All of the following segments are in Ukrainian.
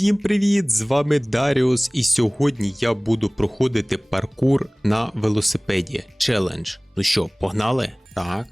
Всім привіт! З вами Даріус, і сьогодні я буду проходити паркур на велосипеді. Челендж. Ну що, погнали? Так.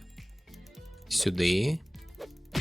Сюди.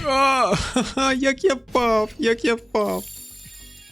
А, як я впав, як я впав.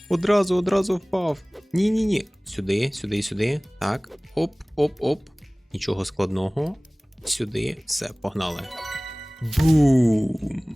Одразу, одразу впав. Ні-ні-ні. Сюди, сюди, сюди. Так. Оп, оп, оп. Нічого складного. Сюди. Все, погнали. Бум!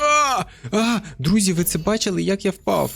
А! А! Друзі, ви це бачили, як я впав?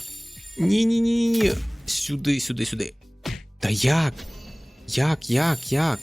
Ні, ні, ні, ні. Сюди, сюди, сюди. Та як? Як, як, як?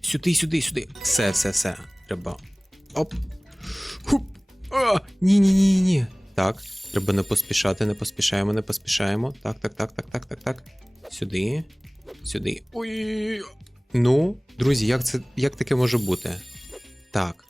Сюди, сюди, сюди. Все, все, все. Треба. Оп. Хуп. А! Ні, ні, ні, ні. Так, треба не поспішати, не поспішаємо, не поспішаємо. Так, так, так, так, так, так, так. Сюди. Сюди. Ой. Ну, друзі, як це. Як таке може бути? Так.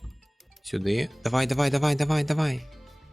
Сюди. Давай, давай, давай, давай, давай.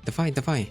Давай, давай.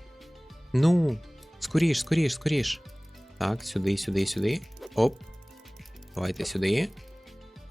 Ну, скоріш, скоріш, скоріш. Так, сюди, сюди, сюди. Оп. Давайте сюди.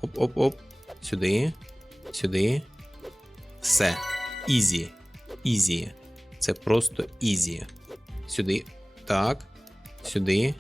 Оп, оп, оп. Сюди. Сюди. Все. Ізі. Ізі. Це просто ізі. Сюди. Так. Сюди.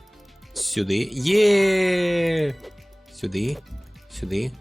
Сюди. Є. Сюди. Сюди.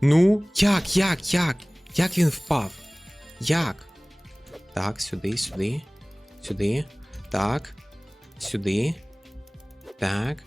Ну, як, як, як? Як він впав? Як? Так, сюди, сюди. Сюди. Так. Сюди. Так.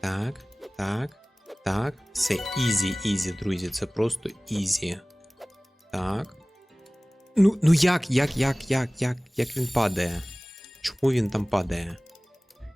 Так. Так. Так. Це ізі, ізі, друзі. Це просто ізі. Так. Ну, ну як, як, як, як, як, як він падає? Чому він там падає?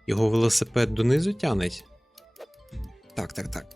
Його велосипед донизу тянеть? Так, так, так.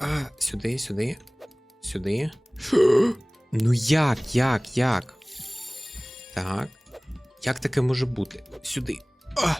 А, сюди, сюди. Сюди. Ну як, як, як? Так. Як таке може бути? Сюди. А!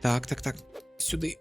Так, так, так. Сюди.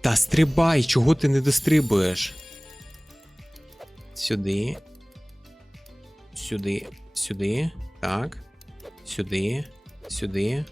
Та стрибай, чого ти не дострибуєш? Сюди. Сюди. Сюди. Так. Сюди. Сюди.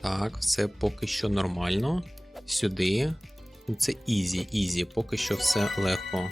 Так, все поки що нормально. Сюди. Ну, Це ізі, ізі, поки що все легко.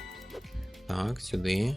Так, сюди.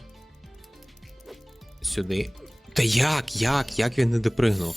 Сюди. Та як, як, як він не допригнув?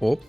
Оп.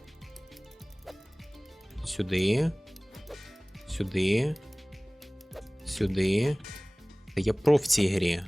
Сюди. Сюди. Сюди. Та я про в цій грі.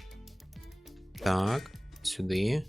Так, сюди.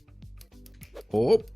Оп.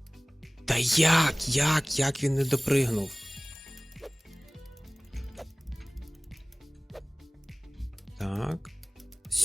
Та як, як, як він не допригнув?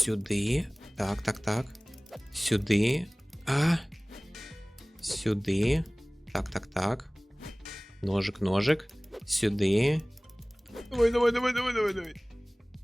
Сюди. Так, так, так. Сюди. А. Сюди. Так, так, так. Ножик, ножик. Сюди. Давай, давай, давай, давай, давай, давай.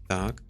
Так.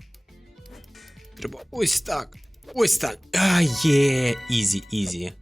Треба ось так. Ось так. А, є. Ізі, ізі.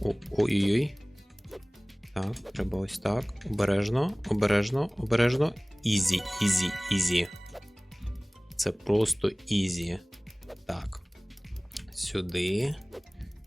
Ой-ой-ой. Так, треба ось так. Обережно, обережно, обережно. Ізі, ізі, ізі. Це просто ізі. Так. Сюди.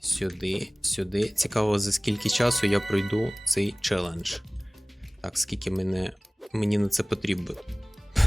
Сюди, сюди. Цікаво, за скільки часу я пройду цей челендж. Так, скільки мене, мені на це потрібно.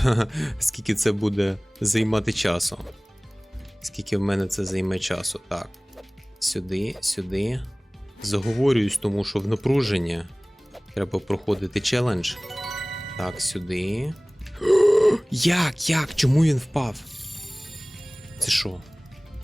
скільки це буде займати часу. Скільки в мене це займе часу. Так. Сюди, сюди. Заговорююсь, тому що в напруженні треба проходити челендж. Так, сюди. Як? Як? Чому він впав? Це що?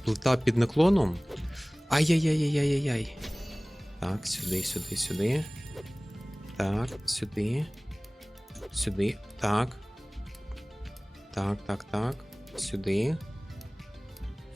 Плита під наклоном? Ай-яй-яй-яй-яй-яй. Так, сюди, сюди, сюди. Так, сюди. Сюди. Так. Так, так, так. Сюди.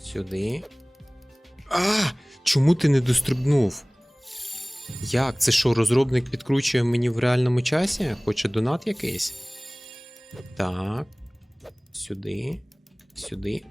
Сюди. А! Чому ти не дострибнув? Як? Це що, розробник підкручує мені в реальному часі? Хоче донат якийсь? Так. Сюди. Сюди.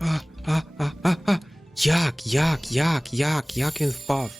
А, а, а, а, а. Як? Як? Як? Як? Як він впав?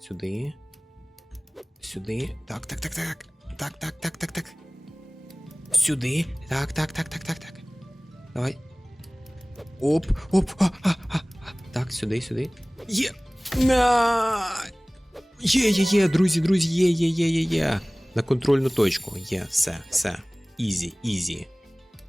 Сюди. Сюди. Так, так, так, так. Так, так, так, так, так. Сюди. Так, так, так, так, так, так. Давай. Оп, оп, а, а, а, а. Так, сюди, сюди. Є. На! Є, є, є, друзі, друзі, є, є, є, є, є. На контрольну точку. Є, все, все. Ізі, ізі.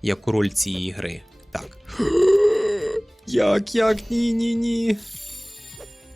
Я король цієї гри. Так. Як, як, ні, ні, ні.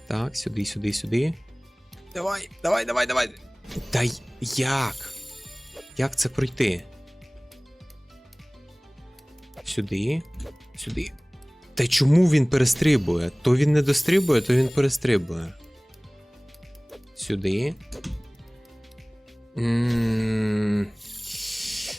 Так, сюди, сюди, сюди. Давай, давай, давай, давай. Та як? Як це пройти? Сюди, сюди. Та чому він перестрибує? То він не дострибує, то він перестрибує. Сюди. м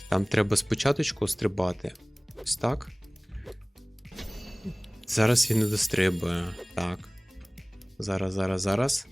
Там треба спочатку стрибати. Ось так. Зараз він не дострибує. Так. Зараз, зараз, зараз.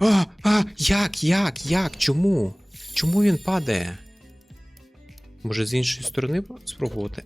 А, а, як, як, як? Чому? Чому він падає? Може з іншої сторони спробувати?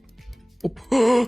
Оп. А!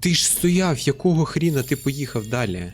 Ти ж стояв, якого хріна ти поїхав далі?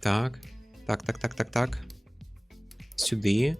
Так. Так, так, так, так, так. Сюди.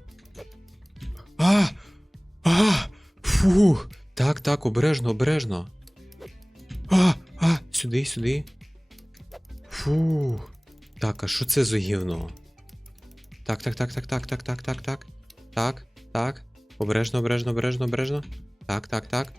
А! А! Фу! Так, так, обережно, обережно. А! А! Сюди, сюди. Фу. Так, а що це за гівно? Так, так, так, так, так, так, так, так, так. Так, так. Обережно, обережно, обережно, обережно. Так, так, так.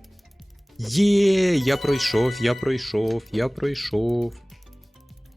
Є, я пройшов, я пройшов, я пройшов.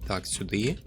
Так, сюди.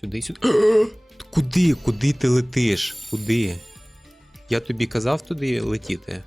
Сюди, сюди. Куди? Куди ти летиш? Куди? Я тобі казав туди летіти.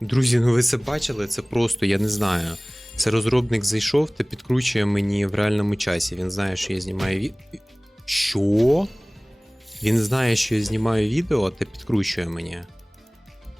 Друзі, ну ви це бачили? Це просто, я не знаю. Це розробник зайшов та підкручує мені в реальному часі. Він знає, що я знімаю від. Що? Він знає, що я знімаю відео та підкручує мені.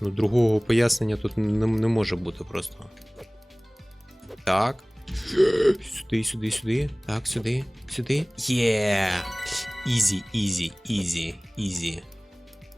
Ну, другого пояснення тут не, не може бути просто. Так. Сюди, сюди, сюди. Так, сюди, сюди. Є! Ізі, ізі, ізі, ізі.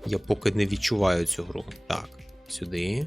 Я поки не відчуваю цю гру. Так, сюди.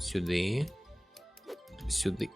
Сюди. Сюди.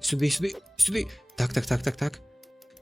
Сюди, сюди, сюди. Так, так, так, так, так.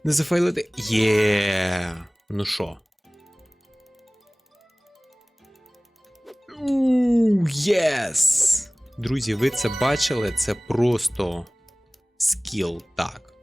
Не зафайлити. Є. Ну що? Єс! Друзі, ви це бачили? Це просто скіл. Так.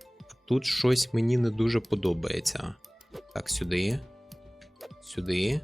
Тут щось мені не дуже подобається. Так, сюди. Сюди.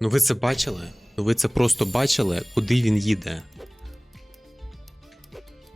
Ну, ви це бачили? Ну, ви це просто бачили, куди він їде.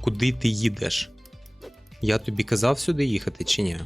Куди ти їдеш? Я тобі казав сюди їхати чи ні?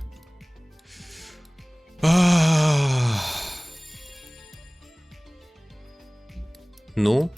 Ну.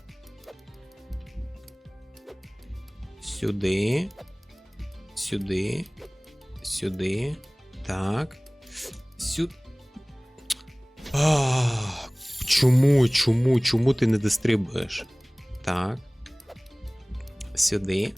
Сюди. Сюди. Сюди. Так. Сюди. Ах. Чому, чому, чому ти не дострибуєш? Так. Сюди.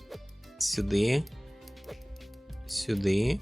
Сюди. Сюди.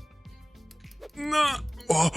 На. О!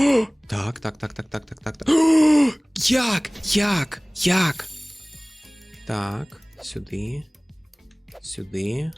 Так, так, так, так, так, так, так, так. Як? Як? Як? Так, сюди. Сюди.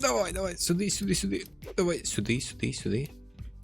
Давай, давай, сюди, сюди, сюди. Давай, сюди, сюди, сюди.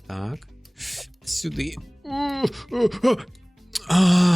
Так. Сюди. А.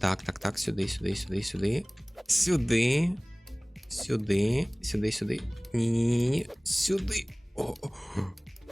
Так, так, так, сюди, сюди, сюди, сюди. Сюди. Сюди. Сюди, сюди. Ні-ні-ні. Сюди. О, о.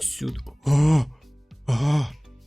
Сюди. О. А.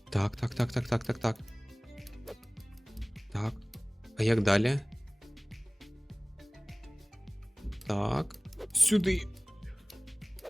Так, так, так, так, так, так, так. Так. А як далі? Так. Сюди.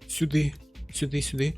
Сюди. Сюди, сюди.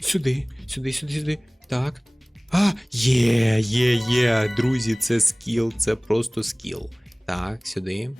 Сюди. Сюди, сюди, сюди. Так. А, є, є, є. Друзі, це скіл, це просто скіл. Так, сюди.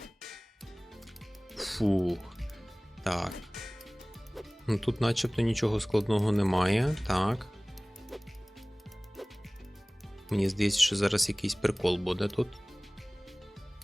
Фух. Так. Ну тут начебто нічого складного немає. Так. Мені здається, що зараз якийсь прикол буде тут.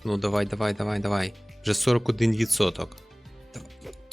Ну, давай, давай, давай, давай. Вже 41%.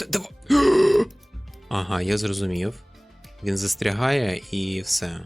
Давай. Ага, я зрозумів. Він застрягає і все.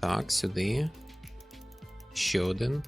Так, сюди. Ще один.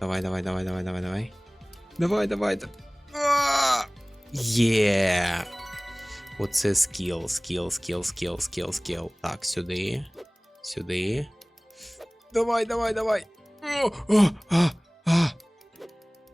Давай, давай, давай, давай, давай, давай. Давай, давай. Є. Оце скіл, скіл, скіл, скіл, скіл, скіл. Так, сюди. Сюди. Давай, давай, давай.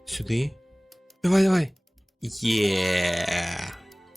Сюди. Давай, давай. Є.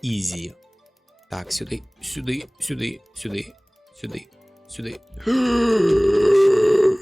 Ізі. Так, сюди, сюди, сюди, сюди, сюди, сюди.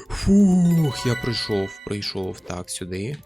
Фух, я прийшов, прийшов. Так, сюди.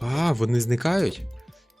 А, вони зникають.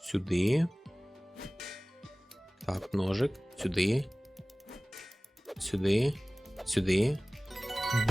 Сюди. Так, ножик. Сюди. Сюди. Сюди.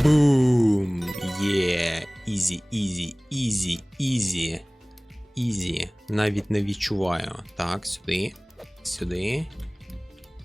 Бум! Є! Ізі, ізі, ізі, ізі. Ізі. Навіть не відчуваю. Так, сюди. Сюди.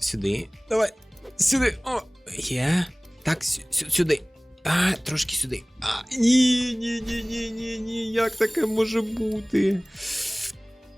Сюди. Давай. Сюди. О! Є. Так, сю- сю- сюди. А, трошки сюди. А, ні, ні, ні, ні, ні, ні. Як таке може бути?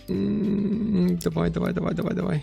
Давай, давай, давай, давай, давай.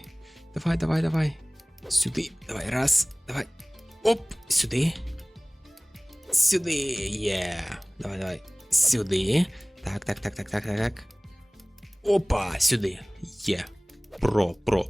Давай, давай, давай. Сюди. Давай, раз. Давай. Оп, сюди. Сюди. Є. Давай, давай. Сюди. Так, так, так, так, так, так, так. Опа, сюди. Є. Про, про.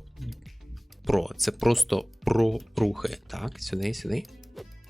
Про. Це просто про рухи. Так, сюди, сюди.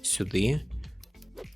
Сюди.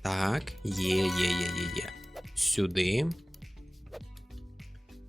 Так, є, є, є, є, є. Сюди.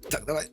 Так, давай.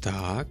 Так.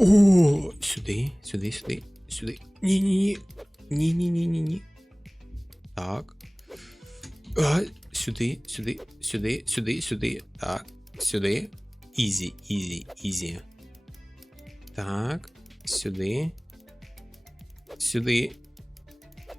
О, сюди, сюди, сюди, сюди. Ні, ні, ні. Ні, ні, ні, ні, ні. Так. А, сюди, сюди, сюди, сюди, сюди. Так, сюди. Ізі, ізі, ізі. Так, сюди. Сюди.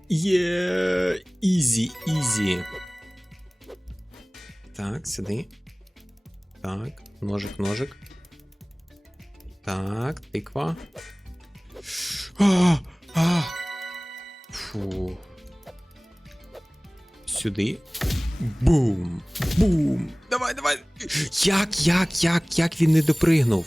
Є. Ізі, ізі. Так, сюди. Так, ножик, ножик. Так, тиква. А, а. Фу. Сюди. Бум! Бум! Давай, давай! Як, як, як, як він не допригнув?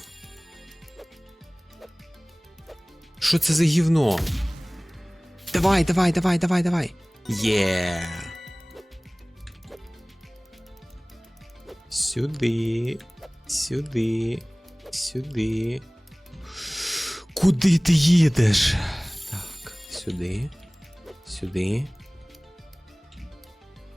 Що це за гівно? Давай, давай, давай, давай, давай. Є. Сюди. Сюди. Сюди. Куди ти їдеш? Так, сюди. Сюди.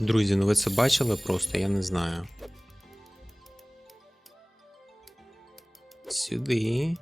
Друзі, ну ви це бачили просто, я не знаю. Сюди.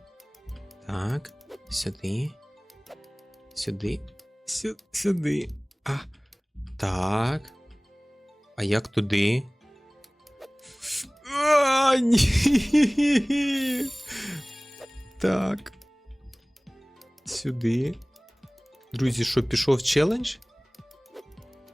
Так. Сюди. Сюди. Сю- сюди. А. Так. А як туди? Ні. Так. Сюди. Друзі, що, пішов челендж?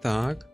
Так.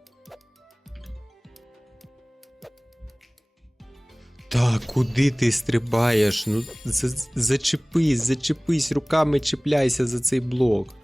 Так, куди ти стрибаєш? Ну, за- зачепись, зачепись, руками чіпляйся за цей блок.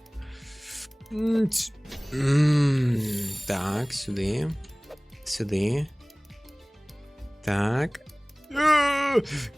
Так, сюди. Сюди. Так.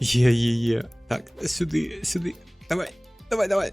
Є, є, є. Так, сюди, сюди. Давай, давай, давай.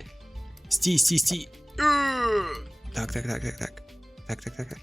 Стій, стій, стій. Так, так, так, так, так. Так, так, так, так.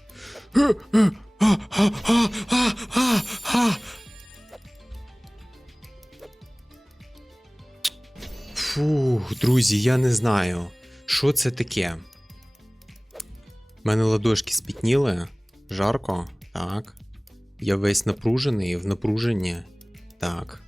Фух, друзі, я не знаю, що це таке. У мене ладошки спітніли, жарко, так. Я весь напружений в напруженні. Так.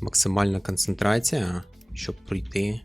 Максимальна концентрація, щоб пройти.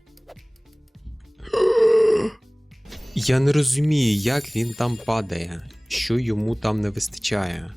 Я не розумію, як він там падає, що йому там не вистачає.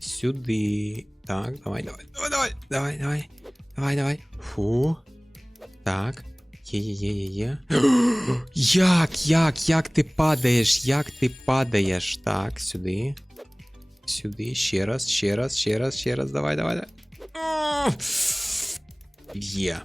Сюди. Так, давай, давай, давай, давай, давай, давай. Давай, давай. Фу. Так. Є, є, є, є, є. Як, як, як ти падаєш? Як ти падаєш? Так, сюди. Сюди, ще раз, ще раз, ще раз, ще раз. Давай, давай, давай. Є.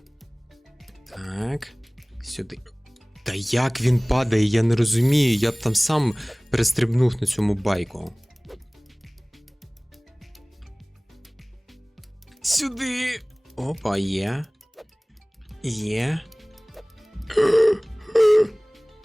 Так. Сюди. Та як він падає, я не розумію. Я б там сам перестрибнув на цьому байку. Сюди. Опа, є. Є.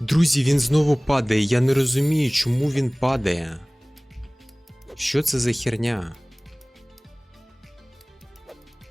Друзі, він знову падає. Я не розумію, чому він падає. Що це за херня?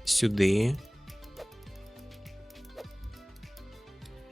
Сюди.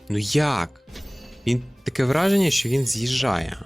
Ну як? Він таке враження, що він з'їжджає.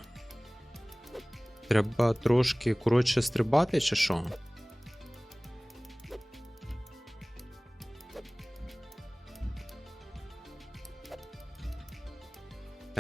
Треба трошки коротше стрибати, чи що?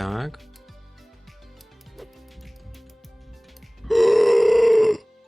Так.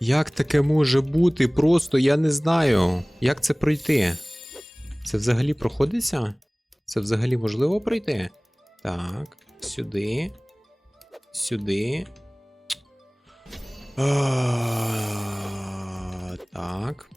Як таке може бути? Просто я не знаю. Як це пройти? Це взагалі проходиться? Це взагалі можливо пройти? Так, сюди. Сюди. Так.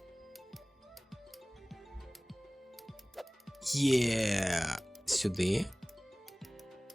Є. Сюди.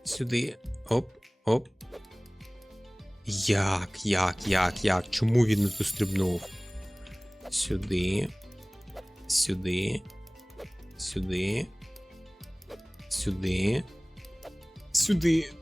Сюди. Оп, оп. Як, як, як, як? Чому він не дострибнув? Сюди. Сюди. Сюди. Сюди. Сюди.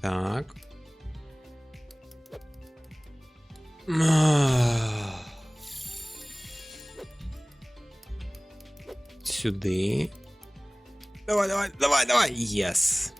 Так. Сюди. Давай, давай, давай, давай. Єс.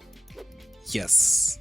Єс.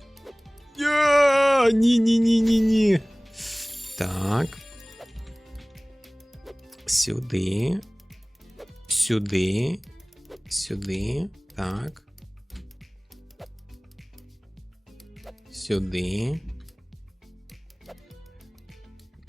Я! Ні, ні, ні, ні, ні. Так. Сюди. Сюди. Сюди. Так. Сюди.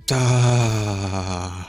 Та.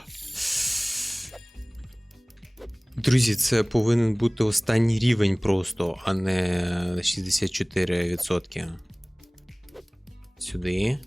Друзі, це повинен бути останній рівень просто, а не 64%. Сюди.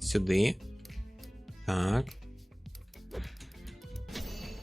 Сюди. Так.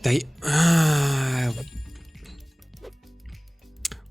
Та й. А,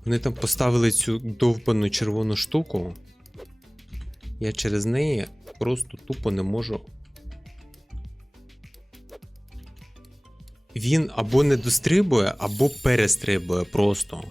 Вони там поставили цю довбану червону штуку. Я через неї просто тупо не можу. Він або не дострибує, або перестрибує просто.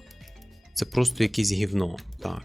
Це просто якесь гівно. Так.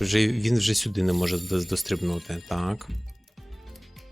Вже, він вже сюди не може дострибнути. Так.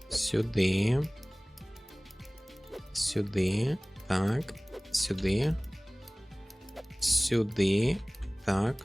Сюди. Сюди. Так. Сюди. Сюди. Так.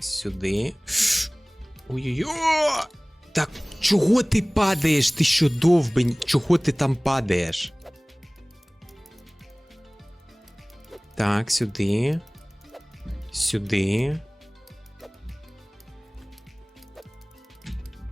Сюди. Ой-ой-ой! Так чого ти падаєш? Ти що довбень? Чого ти там падаєш? Так, сюди. Сюди.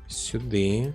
Сюди.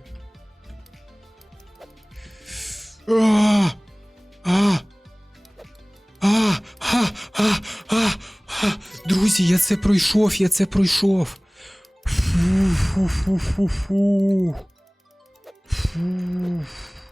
А! А! А! Друзі, я це пройшов, я це пройшов. Фу-фу-фу-фу-фу. Фу.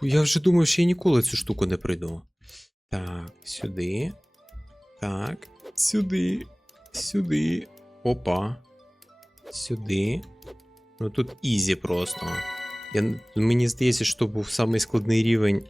Я вже думав, що я ніколи цю штуку не пройду. Так, сюди. Так, сюди. Сюди. Опа. Сюди. Ну тут ізі просто. Я, мені здається, що був самий складний рівень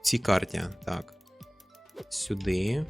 в цій карті. Так. Сюди.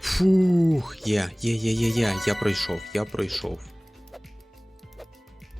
Фух, є, є, є, є, є, я пройшов, я пройшов.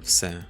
Все.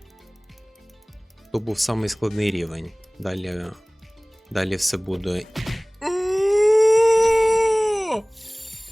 То був самий складний рівень. Далі. Далі все буде.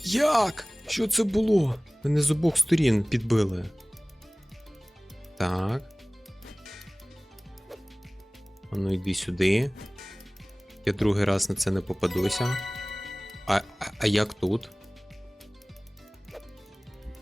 Як? Що це було? Мене з обох сторін підбили. Так. А ну йди сюди. Я другий раз на це не попадуся. А, а, а як тут?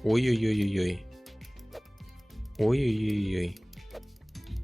Ой-ой-ой-ой. Ой-ой-ой-ой.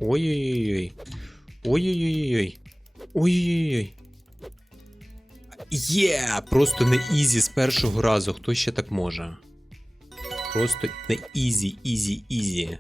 Ой-ой-ой-ой. Ой-ой-ой-ой. Ой-ой-ой. Є! Просто на ізі з першого разу. Хто ще так може? Просто на ізі, ізі, ізі.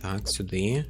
Так, сюди.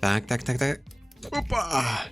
Так, так, так, так. Опа!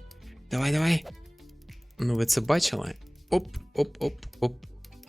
Давай, давай. Ну, ви це бачили? Оп, оп, оп, оп.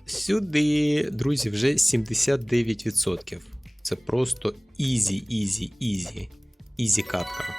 Сюди. Друзі, вже 79%. Це просто ізі, ізі, ізі. Ізі катка.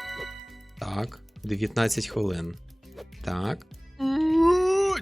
Так, 19 хвилин. Так.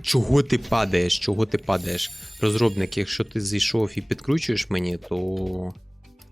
Чого ти падаєш? Чого ти падаєш? Розробник, якщо ти зайшов і підкручуєш мені, то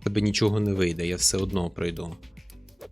тебе нічого не вийде, я все одно пройду.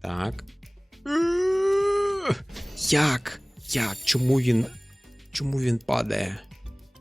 Так. Як? Як? Чому він. Чому він падає?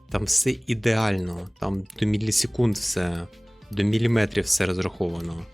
Там все ідеально. Там до мілісекунд все. До міліметрів все розраховано.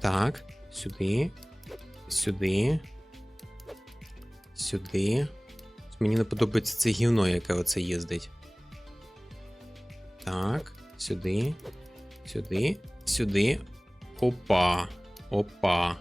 Так, сюди. Сюди. Сюди. Мені не подобається це гівно, яке оце їздить. Так, сюди. Сюди. Сюди. Опа. Опа.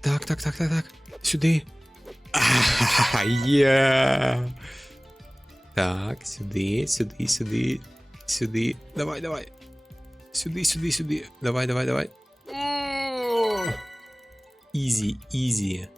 Так, так, так, так, так. Сюди. Є. Так, сюди, сюди, сюди, сюди. Давай, давай. Сюди, сюди, сюди. Давай, давай, давай. Ізі, ізі.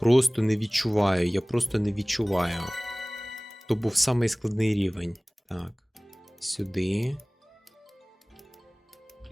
Просто не відчуваю. Я просто не відчуваю. То був самий складний рівень. Так. Сюди.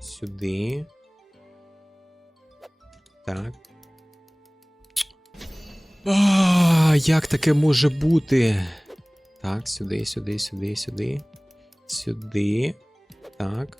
Сюди. Так. А, як таке може бути? Так, сюди, сюди, сюди, сюди. Сюди. Так.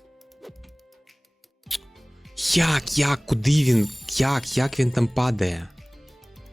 Як, як, куди він? Як, як він там падає?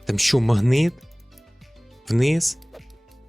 Там що, магнит? Вниз?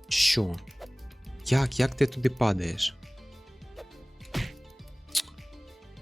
Що? Як, як ти туди падаєш?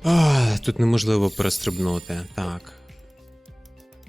А, тут неможливо перестрибнути. Так.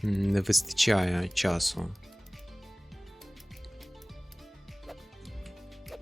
Не вистачає часу.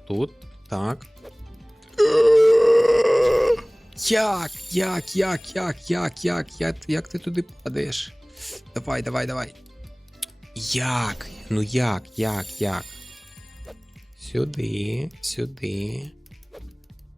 Тут. Так. Як? Як, як, як, як, як, як, як ти туди падаєш? Давай, давай, давай. Як? Ну як, як, як? Сюди, сюди.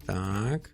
Так.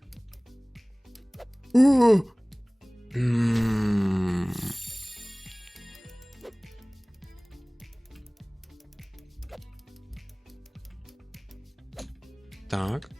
Так.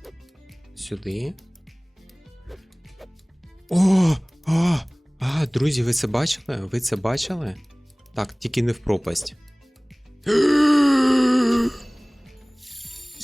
Сюди. О! А! А, друзі, ви це бачили? Ви це бачили? Так, тільки не в пропасть.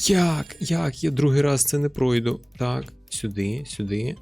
Як? Як? Я другий раз це не пройду. Так, сюди, сюди.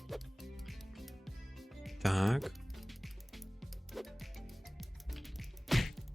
Так.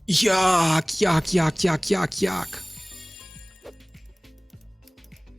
Як? Як, як, як, як, як?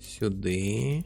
Сюди.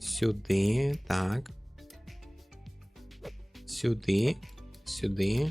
Сюди. Так. Сюди. Сюди.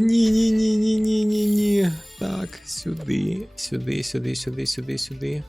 Ні, ні, ні, ні, ні, ні, ні. Так, сюди, сюди, сюди, сюди, сюди, сюди.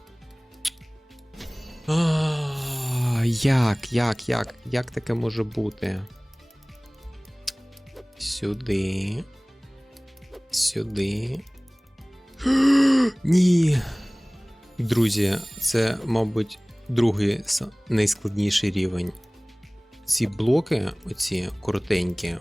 А, як, як, як, як таке може бути? Сюди. Сюди. Ні. Друзі, це, мабуть, другий найскладніший рівень. Ці блоки, оці коротенькі,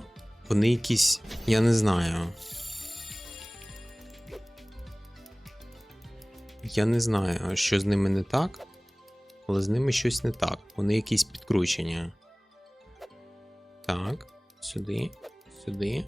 вони якісь. Я не знаю. Я не знаю, що з ними не так, але з ними щось не так. Вони якісь підкручені. Так, сюди, сюди.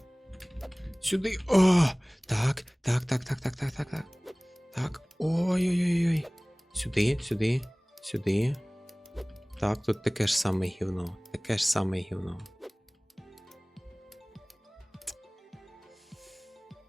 Сюди. О! Так, так, так, так, так, так, так, так. Так. Ой-ой-ой. Сюди, сюди, сюди. Так, тут таке ж саме гівно. Таке ж саме гівно.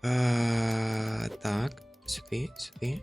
Е, так, сюди, сюди.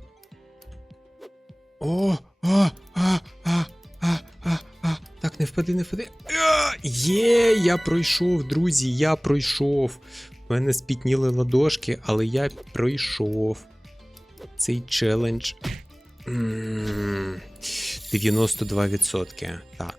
О, а, а, а, а, а, а. Так, не впади, не впади. А, Є, я пройшов, друзі, я пройшов. У мене спітніли ладошки, але я пройшов. Цей челендж. М, 92%. Так.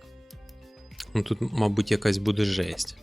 Ну тут, мабуть, якась буде жесть.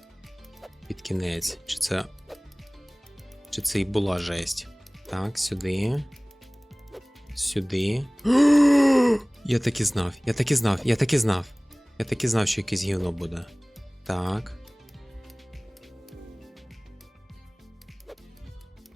Під кінець. Чи це. Чи це і була жесть? Так, сюди. Сюди. Я так і знав, я так і знав, я так і знав. Я так і знав, що якесь гівно буде. Так.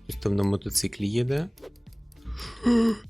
Хтось там на мотоциклі їде.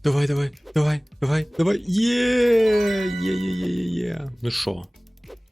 Давай, давай, давай, давай, давай. Є! Є, є, є, є. Ну що?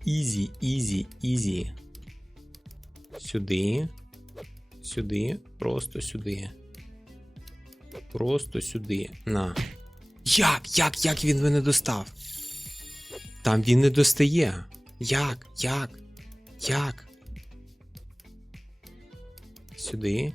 Ізі, ізі, ізі. Сюди. Сюди. Просто сюди. Просто сюди. На. Як? Як? Як він мене достав? Там він не достає. Як? Як? Як? Сюди.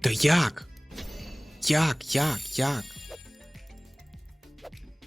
Та як? Як? Як? Як?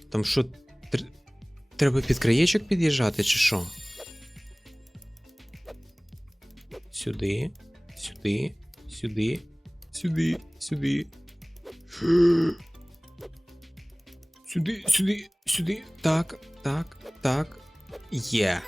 Там що Треба під краєчок під'їжджати, чи що? Сюди, сюди, сюди, сюди, сюди. Сюди, сюди, сюди. Так, так, так. Є.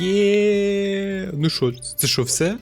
Є. Ну що, це що, все?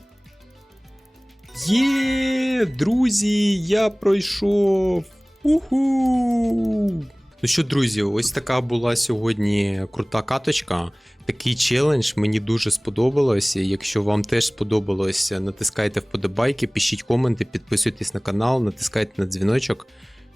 Є, друзі, я пройшов. Уху. Ну що, друзі, ось така була сьогодні крута каточка. Такий челендж мені дуже сподобалося. Якщо вам теж сподобалось, натискайте вподобайки, пишіть коменти, підписуйтесь на канал, натискайте на дзвіночок.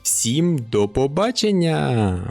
Всім до побачення!